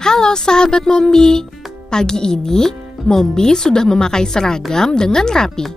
Halo sahabat Mombi. Pagi ini Mombi sudah memakai seragam dengan rapi.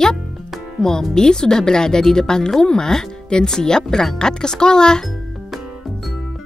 Yap, Mombi sudah berada di depan rumah dan siap berangkat ke sekolah.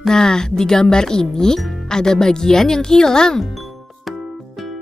Nah, di gambar ini ada bagian yang hilang.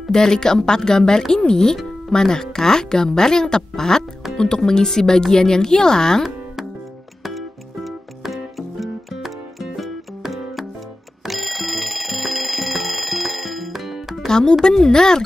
Dari keempat gambar ini, manakah gambar yang tepat untuk mengisi bagian yang hilang? Kamu benar,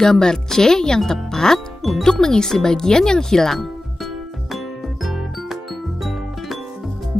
gambar C yang tepat untuk mengisi bagian yang hilang.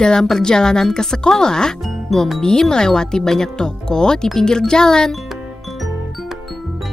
Dalam perjalanan ke sekolah, Mombi melewati banyak toko di pinggir jalan.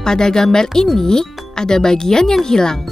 Pada gambar ini, ada bagian yang hilang.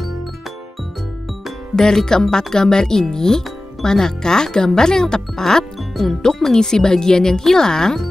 Dari keempat gambar ini, manakah gambar yang tepat untuk mengisi bagian yang hilang?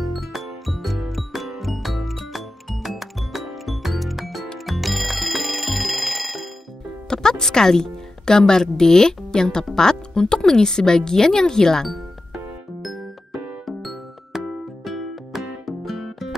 Tepat sekali, gambar D yang tepat untuk mengisi bagian yang hilang.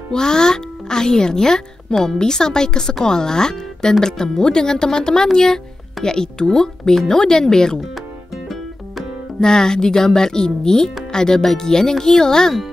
Wah, akhirnya Mombi sampai ke sekolah dan bertemu dengan teman-temannya, yaitu Beno dan Beru. Nah, di gambar ini ada bagian yang hilang.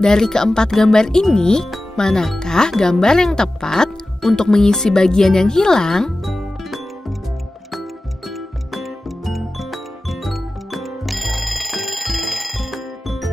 Dari keempat gambar ini, manakah gambar yang tepat untuk mengisi bagian yang hilang?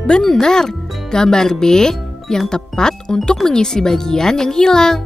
Benar, gambar B yang tepat untuk mengisi bagian yang hilang.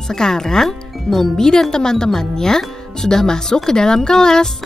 Sekarang, Mombi dan teman-temannya sudah masuk ke dalam kelas.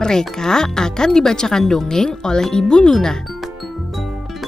Mereka akan dibacakan dongeng oleh Ibu Luna.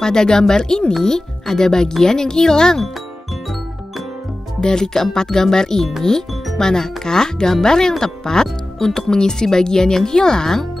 Pada gambar ini ada bagian yang hilang. Dari keempat gambar ini, manakah gambar yang tepat untuk mengisi bagian yang hilang?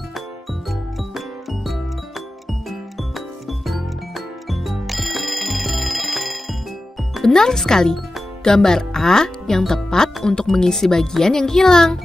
Benar sekali, gambar A yang tepat untuk mengisi bagian yang hilang.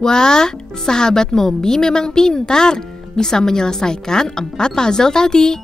Wah, sahabat Mombi memang pintar, bisa menyelesaikan empat puzzle tadi.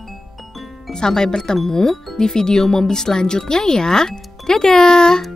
Sampai bertemu di video Mombi selanjutnya ya. Dadah!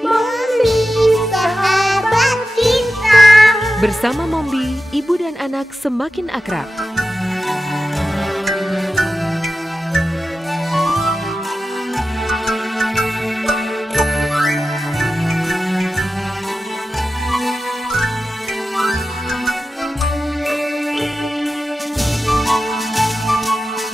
Mombi sahabat kita. Bersama Mombi, ibu dan anak semakin akrab.